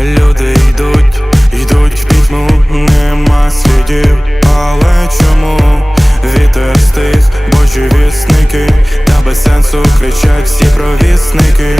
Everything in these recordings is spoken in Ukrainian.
Люди йдуть, йдуть в пітьму, нема слідів, але чому? Вітер стих, божі вісники, та без сенсу кричать всі провісники,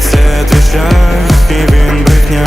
це твій шлях і він брехня,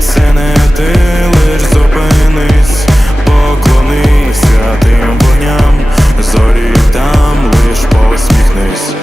це не ти лиш зупинись, поклонись святим вогням, зорі там лиш посміхнись.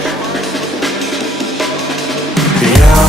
Я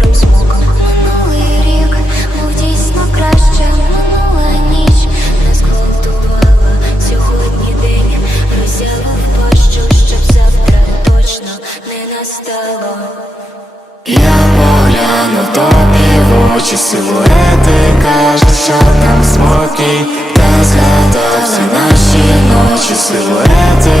Silhouette